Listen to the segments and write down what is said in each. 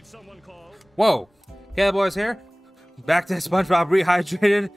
Did someone call? Whoa. Okay, boys here. Back to SpongeBob rehydrated.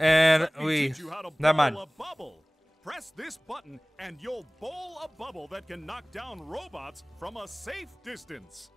And we... teach you Never mind. bubble. Press this button and you'll bowl a bubble that can knock down robots from a safe distance.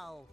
Wow!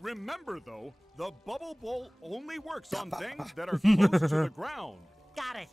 Remember though, the bubble bowl only works on things that are close to the ground. Got it.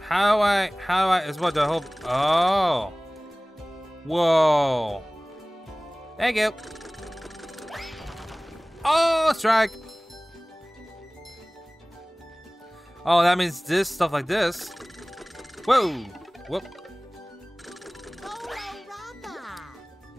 How do I... How do I... Is what the whole... Oh. Whoa. Thank you. Oh, strike. Oh, that means this stuff like this. Whoa. Whoop.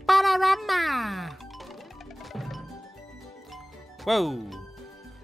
Panorama. Whoa.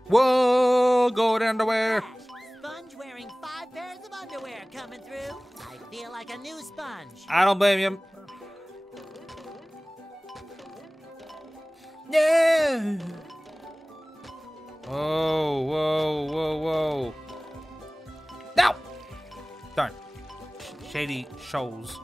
Whoa, gold underwear. Sponge wearing five pairs of underwear coming through. I feel like a new sponge. I don't blame you. Yeah. Oh, whoa, whoa, whoa. No! Darn. Sh- shady shoals.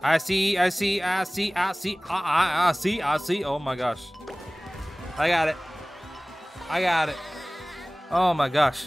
I see, I see, I see, I see, I, I, I see, I see. Oh my gosh. I got it. I got it. Oh my gosh.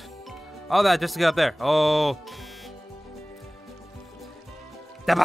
All that just to get up there. Oh. There's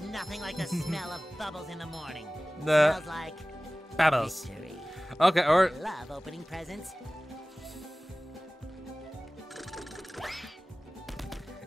nothing like the smell of bubbles in the morning. The Smells like bubbles. victory. Okay, or Love opening presents.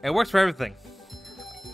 it works for everything.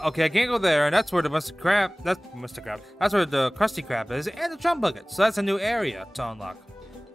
Okay, I can't go there, and that's where the Mr. Crab. That's Mr. Crab. That's where the Krusty Krab is, and the Chum Bucket. So that's a new area to unlock.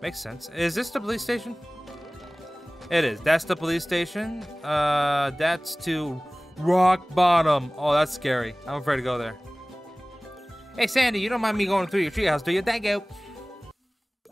Makes sense. Is this the police station? It is. That's the police station. Uh, that's to Rock Bottom. Oh, that's scary. I'm afraid to go there. Hey, Sandy, you don't mind me going through your treehouse, do you? Thank you.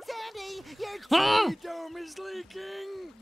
Sandy, your hmm? Huh? tree dome is leaking.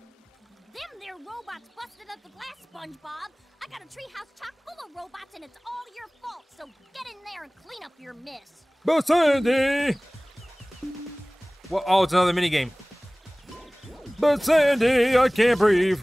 Them there robots busted up the glass, SpongeBob. I got a treehouse chock full of robots, and it's all your fault. So get in there and clean up your mess. But Sandy! Well, oh, it's another mini game. But Sandy, I can't breathe.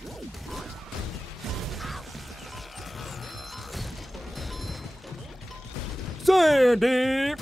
Sandy!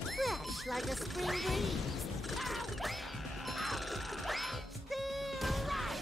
Fresh like a spring breeze. Still right.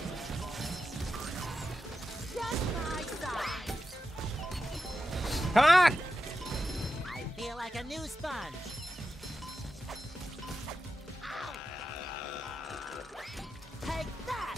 Just my size. Come on! I feel like a new sponge. Take that!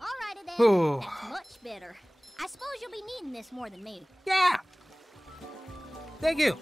Alrighty then. Whew. That's much better. I suppose you'll be needing this more than me. Yeah! Thank you.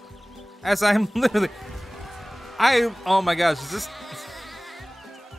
As I'm literally, I oh my gosh, is this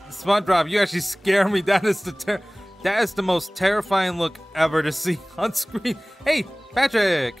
SpongeBob? You actually scare me. That is the ter- that is the most terrifying look ever to see on screen. Hey, Patrick.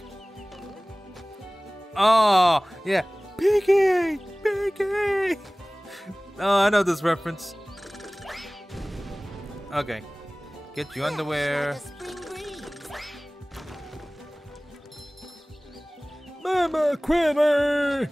Oh yeah, Piggy, Piggy. Oh, I know this reference. Okay, get your underwear. Mama Quiver.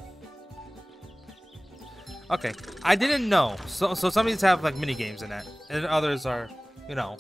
Okay, I didn't know. So, so some of these have like mini games in that, and others are, you know,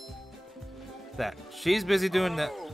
that. She's busy doing that. Oh,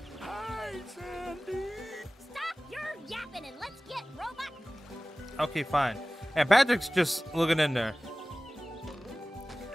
Stop your yapping and let's get robot. Okay, fine. And Patrick's just looking in there.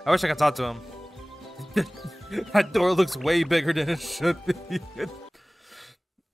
I wish I could talk to him. that door looks way bigger than it should be.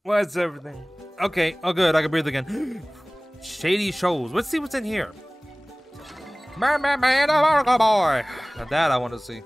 What's everything? Okay, oh good, I can breathe again. Shady shoals. Let's see what's in here. Mermaid Man, a Barnacle Boy. Now that I want to see.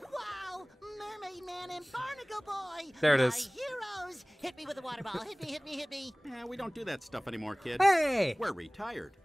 Wow! Mermaid Man and Barnacle Boy! There it My heroes! Hit me with a water ball. Hit me, hit me, hit me. Yeah, we don't do that stuff anymore, kid. Hey! We're retired.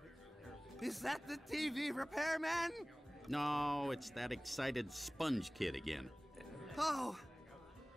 Is that the TV repairman? No, it's that excited sponge kid again. Oh.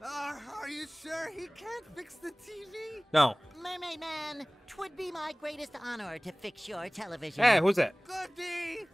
Uh, are you sure he can't fix the TV? No. Mermaid Man, twould be my greatest honor to fix your television. Hey, who's that? Goody!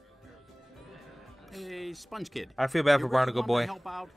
Hey, sponge kid. I feel bad you for really Barnacle Boy. Help out?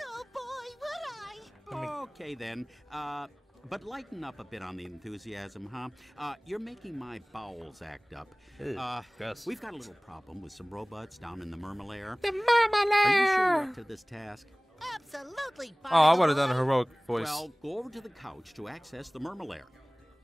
Oh boy, would I! I Okay then. Uh, but lighten up a bit on the enthusiasm, huh? Uh, you're making my bowels act up. Ew, Uh, gross. we've got a little problem with some robots down in the Mermalair. The Mermalair! Are you sure you're up to this task? Absolutely, Oh, I would have done a heroic voice. Well, go over to the couch to access the Mermalair.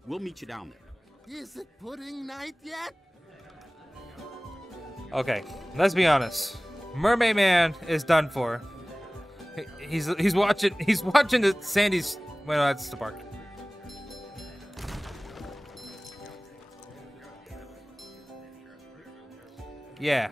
We'll meet you down there. Is it pudding night yet? Okay, let's be honest. Mermaid Man is done for. He's he's watching he's watching the Sandy's. Well, no, that's the park. Yeah.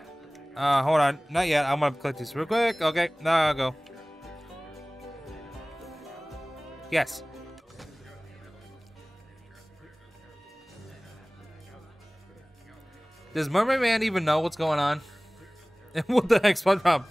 Uh, hold on. Not yet. I'm gonna click this real quick. Okay, now I'll go. Yes. Does Mermaid Man even know what's going on? And what the heck, SpongeBob?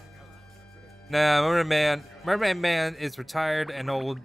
Nah, Mermaid Man. Mermaid Man is retired and old.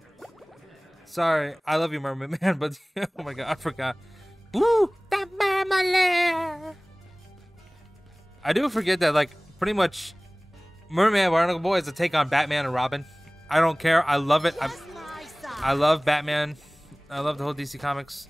Sorry, I love you, Mermaid Man, but oh my god, I forgot. Woo! That Mermaid! I do forget that, like, pretty much, Mermaid Barnacle Boy is a take on Batman and Robin. I don't care. I love it. Side. I love Batman. I love the whole DC Comics.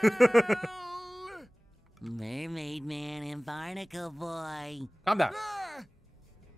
Mermaid Man and Barnacle Boy. Calm down. Ah!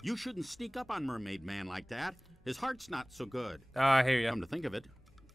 You shouldn't sneak up on Mermaid Man like that. His heart's not so good. Oh, I hear ya. Come to think of it,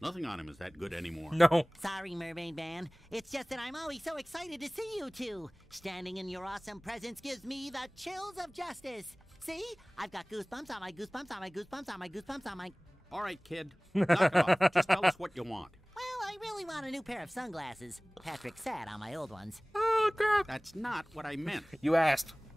nothing on him is that good anymore. No. Sorry, Mermaid Man. It's just that I'm always so excited to see you two. Standing in your awesome presence gives me the chills of justice. See? I've got goosebumps on my goosebumps on my goosebumps on my goosebumps on my. All right, kid. Knock it off. Just tell us what you want. Well, I really want a new pair of sunglasses. Patrick sat on my old ones. Oh, crap. That's not what I meant. You asked.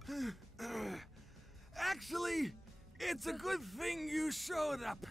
Actually, it's a good thing you showed up,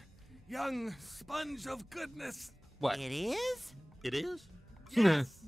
young sponge of goodness. What? It is? It is? Hmm. Yes,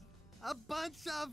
a bunch of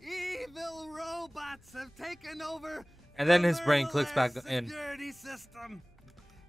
evil robots have taken over. And then the his brain clicks back in. Security system.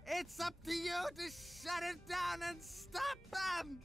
It's up to you to shut it down and stop them.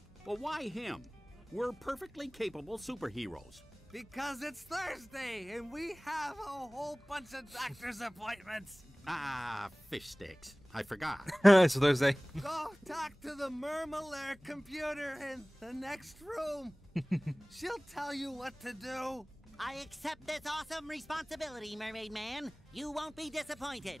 Well, why him? We're perfectly capable superheroes. Because it's Thursday and we have a whole bunch of doctor's appointments. Ah, fish sticks. I forgot. it's Thursday. Go talk to the Mermalair computer in the next room. She'll tell you what to do. I accept this awesome responsibility, Mermaid Man. You won't be disappointed.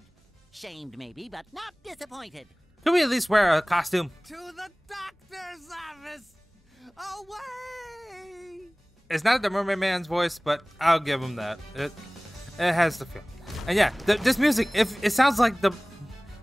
Shamed, maybe, but not disappointed. Could we at least wear a costume? To the doctor's office. Away! It's not the Mermaid Man's voice, but I'll give him that. It it has the feel. And yeah, th this music, if it sounds like the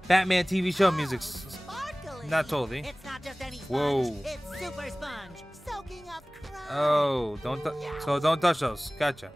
Batman TV show oh, music. Sparkly. Not totally. It's not just any sponge. Whoa. It's super sponge, soaking up crime. Oh, don't tou- so don't touch those. Gotcha.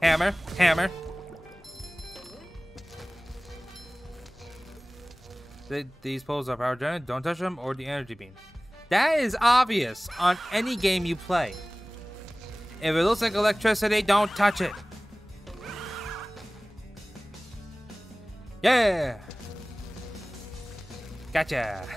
Hammer, hammer. Th- These poles are power generated. Don't touch them or the energy beam. That is obvious on any game you play. If it looks like electricity, don't touch it. Yeah. Gotcha.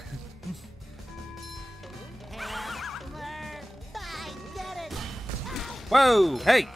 Whoa! Hey!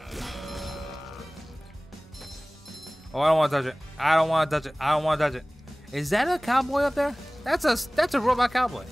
Oh, I don't want to touch it. I don't want to touch it. I don't want to touch it. Is that a cowboy up there? That's a that's a robot cowboy.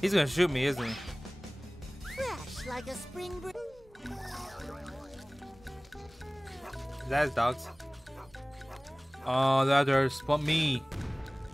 He's gonna shoot me, isn't he? Fresh like a spring. That's dogs. Oh, the others but me.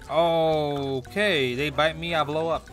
Okay, they bite me, I blow up.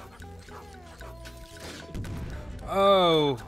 Oh.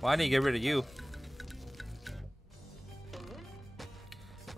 Well, I need to get rid of you.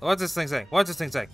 What's this thing say? What's this thing say?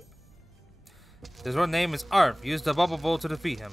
His real name is Arf. Use the bubble bowl to defeat him.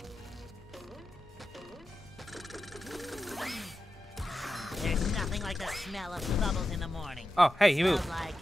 There's nothing like the smell of bubbles in the morning. Oh, hey, he moved. like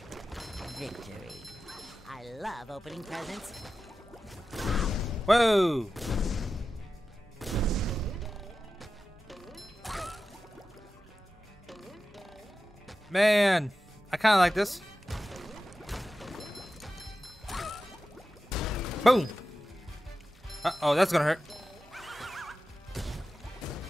victory. I love opening presents. Whoa! Man, I kind of like this. Boom! Uh oh, that's gonna hurt.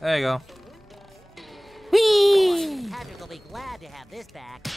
There you go. Whee! Patrick will be glad to have this back.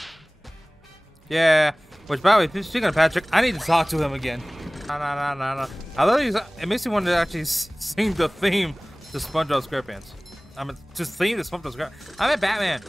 Yeah. Which, by the way, speaking of Patrick, I need to talk to him again. Na, na, na, na, na. I love these. It makes me want to actually sing the theme to SpongeBob SquarePants. I'm a, just theme to SpongeBob SquarePants. I'm a Batman.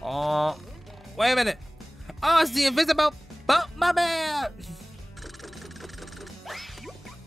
Oh, wait a minute. Oh, it's the invisible bump my man.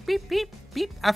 Beep beep beep. I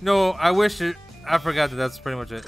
no, I wish it. I forgot that. That's pretty much it.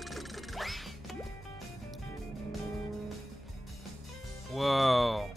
Whoa.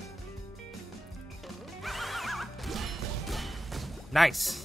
Nice.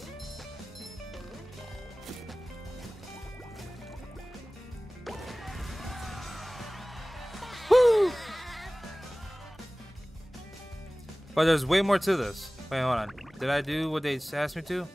But there's way more to this. Wait, hold on. Did I do what they asked me to?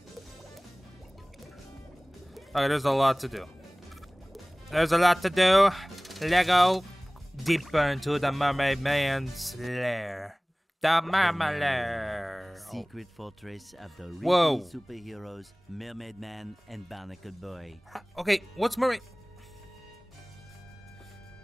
Okay, there's a lot to do. There's a lot to do. Lego deeper into the mermaid man's lair. The mermaid lair. Secret fortress of the real Whoa. superheroes, Mermaid Man and Barnacle Boy. Okay, what's mermaid?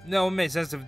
No, it makes sense. If...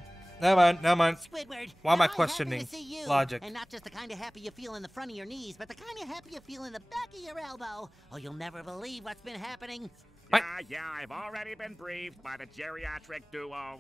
Never mind, never mind. Squidward, Why am I questioning to see you. logic? And not just the kind of happy you feel in the front of your knees, but the kind of happy you feel in the back of your elbow. Oh, you'll never believe what's been happening. What? Yeah, yeah, I've already been briefed by the geriatric duo.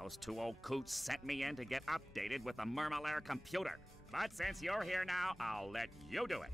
Those two old coots sent me in to get updated with the Mermalair computer. But since you're here now, I'll let you do it.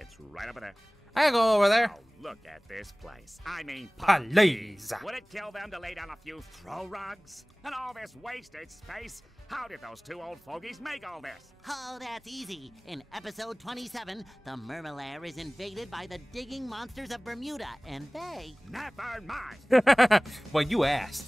It's right over there. I go over there. Oh, look at this place. I mean, Please. Would it kill them to lay down a few throw rugs? And all this wasted space? How did those two old fogies make all this? Oh, that's easy. In episode 27, the Mermalair is invaded by the digging monsters of Bermuda, and they. Never mind. well, you asked.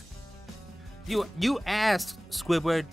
You you asked, Squidward.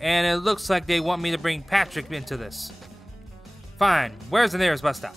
And it looks like they want me to bring Patrick into this. Fine. Where's the nearest bus stop?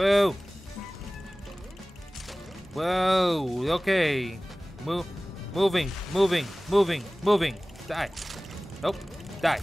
Whoa. Whoa. Okay. Move. Moving. Moving. Moving. Moving. Die. Nope. Die.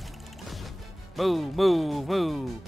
Move. Move. Move.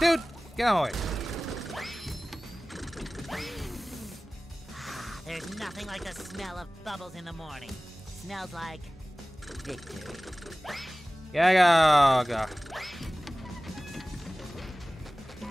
Dude, get out of the way. There's nothing like the smell of bubbles in the morning. Smells like victory. Yeah,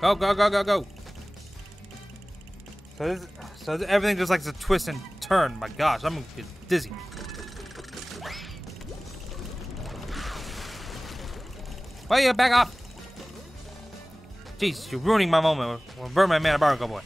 go, go. Go, go, go, go, go. So, this, everything just likes to twist and turn. My gosh, I'm gonna get dizzy. Well, you back off. Jeez, you're ruining my moment with, with Birdman Man and Barnacle Boy.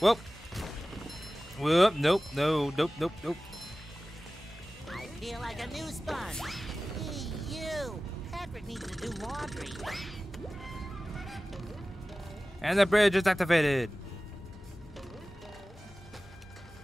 Whoop. Whoop. Nope. No. Nope. Nope. Nope. I feel like a new sponge. Hey, you! Patrick needs to do laundry. And the bridge is activated.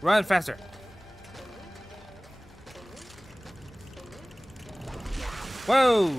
Run faster. Whoa!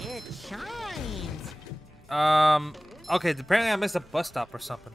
It shines. Um, okay, apparently I missed a bus stop or something.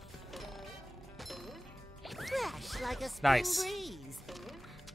Like a Nice. breeze.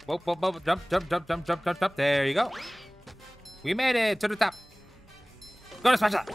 Whoop, whoop, whoop, jump, jump, jump, jump, jump, jump, jump. There you go. We made it to the top. Go to Smash Up.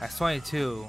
That's 22.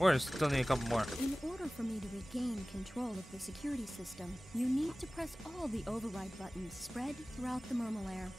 We're still need a couple more. In order for me to regain control of the security system, you need to press all the override buttons spread throughout the Mermalair.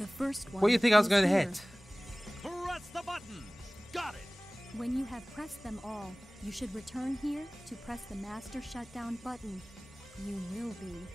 The first one. What do you think I was gonna hit? Press the button. Got it. When you have pressed them all, you should return here to press the master shutdown button. You will be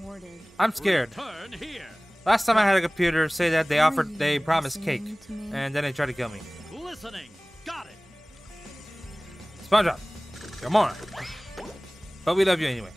rewarded. I'm scared. Turn here. Last time I had a computer say that they offered, they promised cake, and then they tried to kill me. Listening, got it. SpongeBob, come on. But we love you anyway.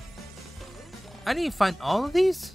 I need to find all of these.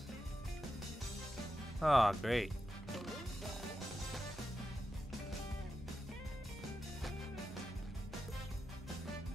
Oh, great.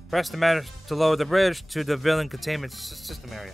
Press the matter to lower the bridge to the villain containment system area.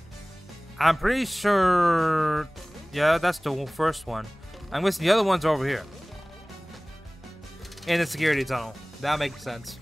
I'm pretty sure yeah, that's the first one. I'm guessing the other one's over here. In the security tunnel. That makes sense.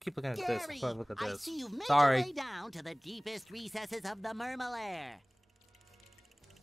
Keep looking at this. Gary, Let's look at I this. see you've made Sorry. your way down to the deepest recesses of the Mermalair.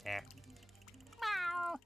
Eh.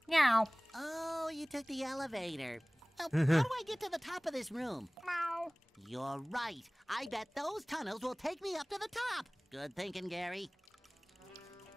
Meow. Oh, you took the elevator. Now, how do I get to the top of this room? Meow. You're right. I bet those tunnels will take me up to the top. Good thinking, Gary.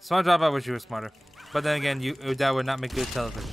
SpongeBob, I wish you were smarter. But then again, you that would not make good television.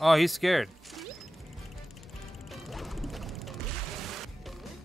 Oh, he's scared.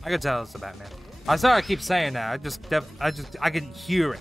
I can tell it's the Batman. I'm sorry I keep saying that. I just, def- I just, I can hear it.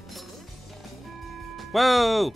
Whoa!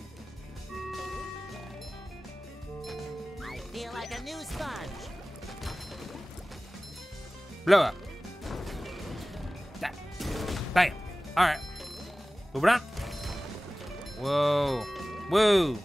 Blow up. That. Bam. Alright. Moving on. Whoa. Whoa.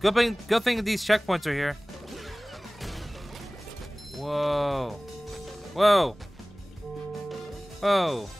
Good thing, good thing these checkpoints are here. Whoa. Whoa. Whoa.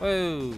Whoa.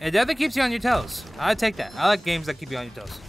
It definitely keeps you on your toes. I take that. I like games that keep you on your toes.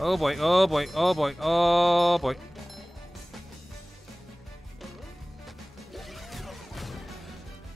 Oh boy, oh boy, oh boy, oh boy.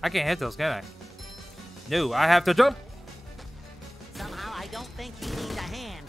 I can't hit those, can I? No, I have to jump. Somehow I don't think he needs a hand.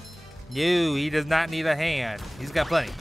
No, he does not need a hand. He's got plenty.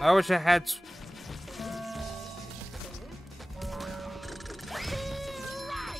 I wish I had.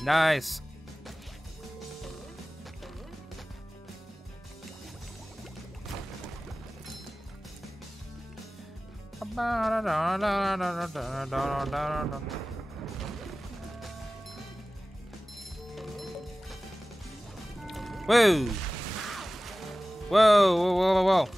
Nice. Whoa! Whoa, whoa, whoa, whoa.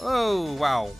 Oh, wow.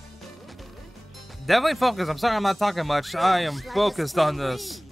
Definitely focus. I'm sorry I'm not talking much. I am focused on this.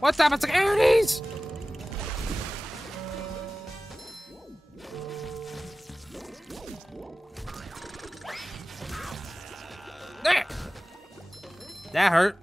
What's What type of securities? That hurt.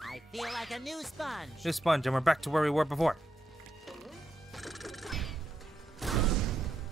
I feel like a new sponge. New sponge, and we're back to where we were before.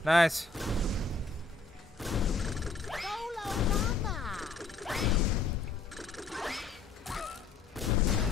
Nice.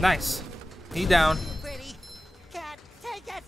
Nice. He down. Pretty. Cat, take it.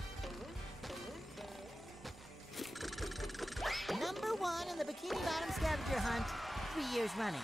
Number one in the Bikini Bottom scavenger hunt. Three years running.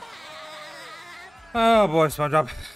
Oh boy, SpongeBob.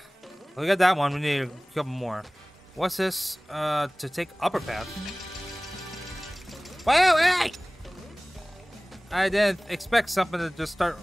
Look at that one. We need a couple more. What's this? Uh, to take upper path. Whoa, hey! I didn't expect something to just start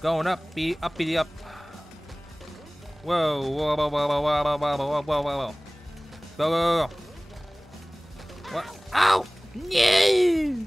going up, be up, be up. Whoa, whoa, whoa, whoa, whoa, whoa, whoa, whoa, whoa, whoa, whoa, whoa. Go, go, go. What? Ow! No!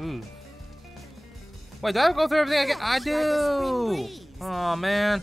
Ooh. Wait, did I go through everything? I like do. Oh man.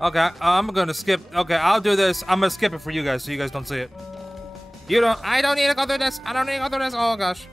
Okay, uh, I'm gonna skip. Okay, I'll do this. I'm gonna skip it for you guys so you guys don't see it. You don't. I don't need to go through this. I don't need to go through this. Oh gosh.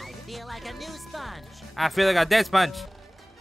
I feel like a new sponge. I feel like a dead sponge.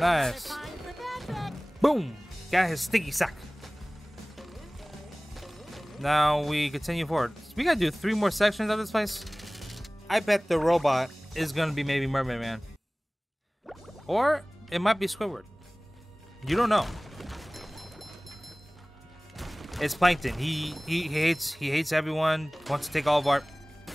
Nice. It's time for Patrick. Boom. Got his sticky sack. Now we continue forward. We gotta do three more sections of this place. I bet the robot is gonna be maybe Mermaid Man. Or it might be Squidward. You don't know. It's Plankton. He, he he hates he hates everyone. Wants to take all of our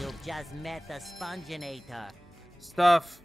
You've just met the Sponginator. stuff.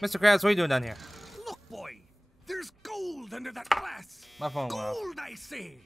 Mr. Krabs, what are you doing down here? Look, boy, there's gold under that glass. My phone went off. Gold, I say.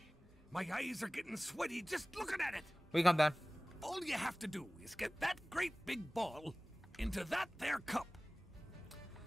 My eyes are getting sweaty just looking at it. We come down. All you have to do is get that great big ball into that there cup.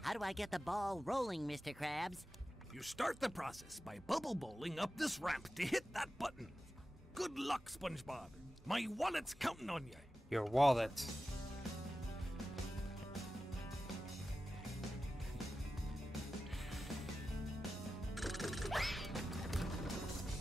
How do I get the ball rolling, Mr. Krabs? You start the process by bubble bowling up this ramp to hit that button. Good luck, SpongeBob. My wallet's counting on you. Your wallet.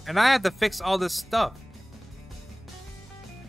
And I have to fix all this stuff.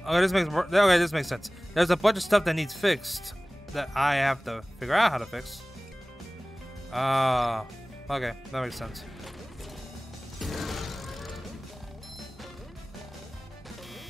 Okay, this makes okay, this makes sense. There's a bunch of stuff that needs fixed that I have to figure out how to fix. Ah, okay, that makes sense.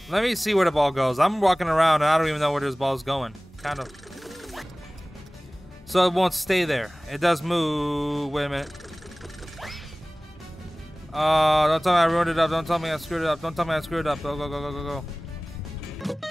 Let me see where the ball goes. I'm walking around and I don't even know where this ball's going. Kind of. So it won't stay there. It does move. Wait a minute. Oh, don't tell me I ruined it up. Don't tell me I screwed it up. Don't tell me I screwed it up. Go, go, go, go, go, go.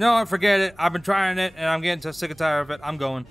No, I forget it. I've been trying it and I'm getting so sick and tired of it. I'm going.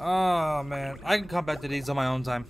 Oh man, I can come back to these on my own time.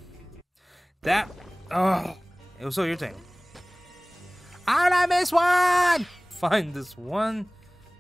That, oh, it was so irritating. How'd I miss one? Find this one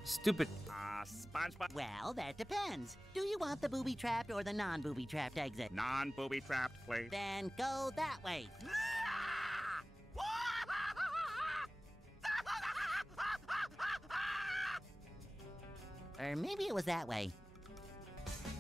stupid. Ah, SpongeBob. Well, that depends. Do you want the booby-trapped or the non-booby-trapped exit? Non-booby trapped, please. Then go that way. Or maybe it was that way.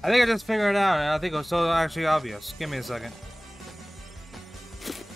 I think I just figured it out, and I think it was so actually obvious. Give me a second.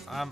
Um.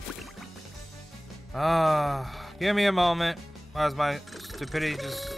Ah, give me a moment. As my stupidity just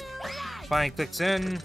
finally clicks in.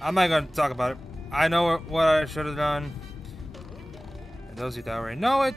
I'm not gonna talk about it. I know what I should have done. And those of you that already know it.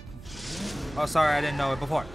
Oh, sorry, I didn't know it before.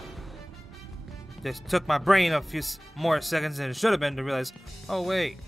Just took my brain a few more seconds than it should have been to realize, oh wait.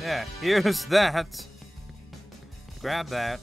Yeah, here's that. Grab that.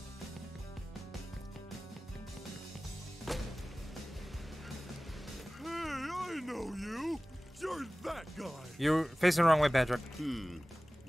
Hey, I know you. You're that guy. You're facing the wrong way, Patrick. Hmm.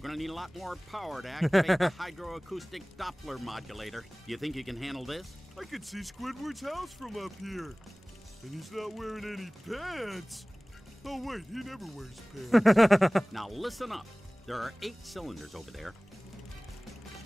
We're gonna need a lot more power to activate the hydroacoustic Doppler modulator. You think you can handle this? I can see Squidward's house from up here. And he's not wearing any pants. Oh, wait, he never wears pants. Now listen up. There are eight cylinders over there.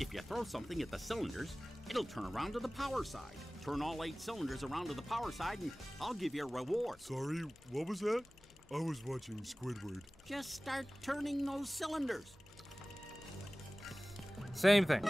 If you throw something at the cylinders, it'll turn around to the power side. Turn all eight cylinders around to the power side, and I'll give you a reward. Sorry, what was that? I was watching Squidward. Just start turning those cylinders. Same thing.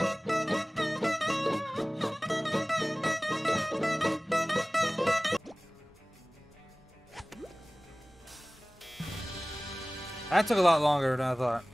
That took a lot longer than I thought.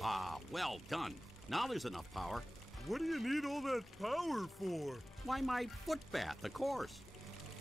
Ah, well done. Now there's enough power. What do you need all that power for? Why, my foot bath, of course.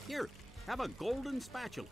Here, have a golden spatula.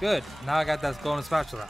Good. Now I got that golden spatula.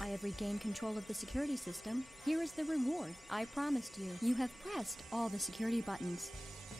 I have regained control of the security system. Here is the reward I promised you. You have pressed all the security buttons.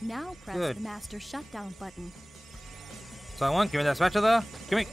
Now press Good. the master shutdown button. So I want, give me that spatula. Give me.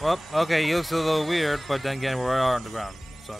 Well, okay, he looks a little weird, but then again, we are on the ground, so.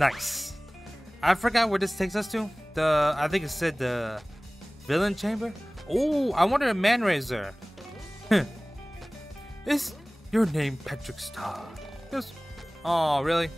Nice. I forgot where this takes us to. The I think it said the villain chamber. Oh, I wonder if Man Ray's there. Is your name Patrick Star? Yes. Oh, really?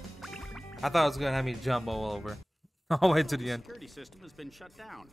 I thought it was gonna have me jump all over, all the way to the end. Security system has been shut down,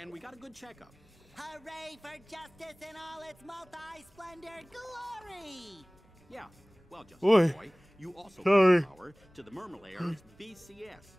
and we got a good checkup. Hooray for justice in all its multi-splendor glory! Yeah, well, just boy, you also Sorry. power to the Mermalair's hmm. VCS.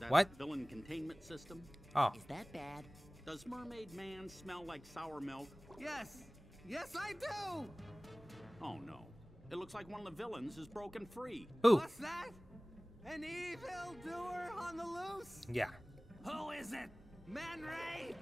That What? Villain containment system. Oh, Is that bad? Does Mermaid Man smell like sour milk? Yes. Yes, I do. Oh no. It looks like one of the villains is broken free. who? What's that? An evil doer on the loose? Yeah. Who is it? Man Ray?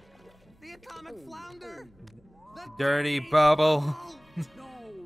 The atomic oh, flounder? Oh. The Dirty bubble. ball? no,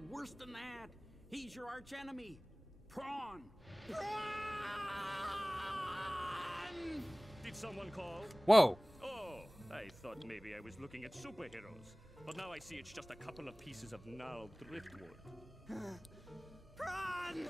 worse than that. He's your arch enemy. Prawn. Prawn! Did someone call? Whoa. Oh, I thought maybe I was looking at superheroes. But now I see it's just a couple of pieces of gnarled driftwood. Prawn!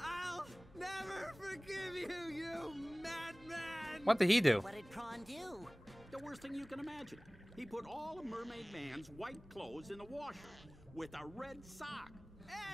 I'll never forgive you, you madman! What did he do? What did Prawn do? The worst thing you can imagine. He put all of Mermaid Man's white clothes in the washer with a red sock.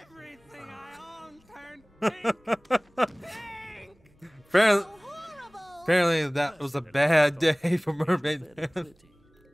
Everything I own turned pink! pink! Apparently, Horrible! apparently that was a bad day for Mermaid Man.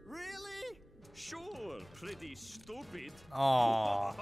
Really? Sure, pretty stupid. Aww,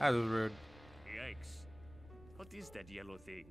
that was rude. Yikes. What is that yellow thing?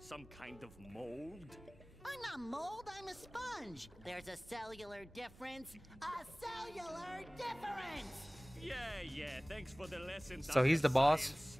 Some kind of mold? I'm not mold, I'm a sponge. There's a cellular difference. A cellular difference! Yeah, yeah, thanks for the lesson. So he's the boss? Science.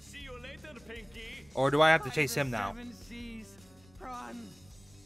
See you later, Pinky. Or do I have to By chase him now? Seas, Prawn,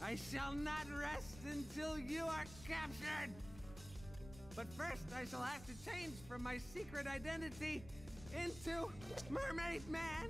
I shall not rest until you are captured. But first, I shall have to change from my secret identity into Mermaid Man.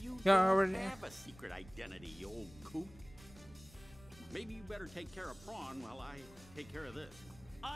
You don't already- have a secret identity, you old coot. Maybe you better take care of Prawn while I take care of this.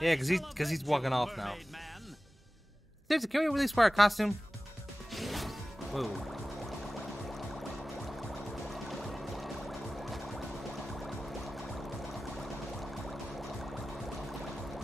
Yeah, because he's, cause he's walking off now. Mermaid Man. Dude, can we at least wear a costume? Whoa.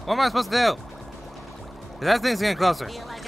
What am I supposed to do? That thing's getting closer. Like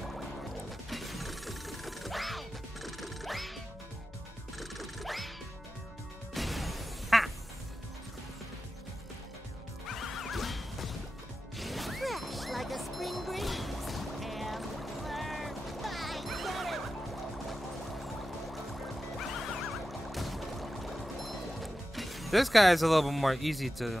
guy is a little bit more easy to.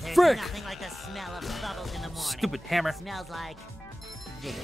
There's Frick! nothing like the smell of bubbles in the morning. Stupid hammer. Smells like victory.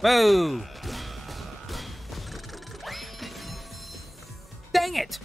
Whoa! Dang it!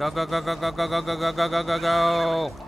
Go go go go go go go go go go go go go!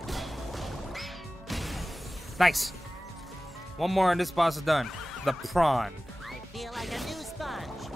Nice. One more and this boss is done. The prawn. I feel like a new sponge.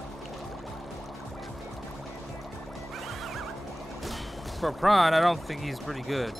For prawn, I don't think he's pretty good.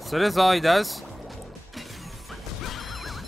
So this is all he does?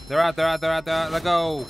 They're out, they're out, they're out, they're out. Let go.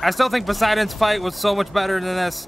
I still think Poseidon's fight was so much better than this.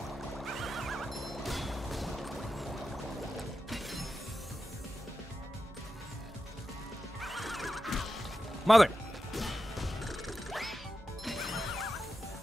Mother.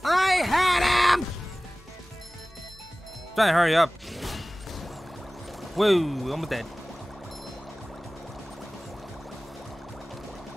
I had him! Trying to hurry up. Whoa, almost dead.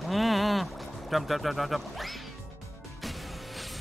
Mm -hmm. Jump, jump, jump, jump, jump.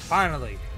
Finally.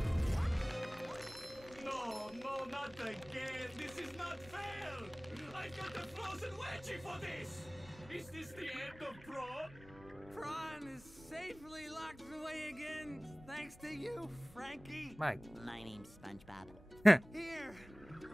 Away again, thanks to you, Frankie. Mike. My name's SpongeBob. Here,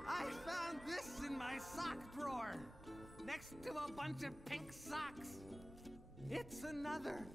I found this in my sock drawer, next to a bunch of pink socks. It's another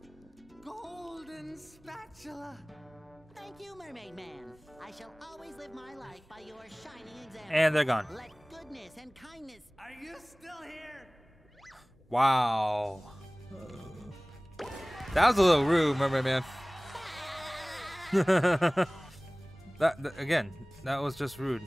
golden spatula. Thank you, Mermaid Man. I shall always live my life by your shining example. And they're gone. Let goodness and kindness. Are you still here? Wow. That was a little rude, Mermaid Man. that, th- again, that was just rude.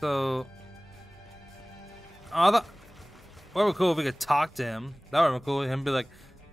So, oh, that, what would cool if we could talk to him? That would be cool. Him be like,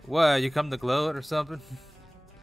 "What? You come to gloat or something?"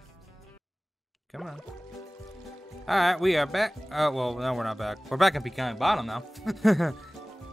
come on. All right, we are back. Oh well, no, we're not back. We're back in Bikini Bottom now.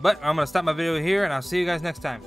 but I'm gonna stop my video here, and I'll see you guys next time.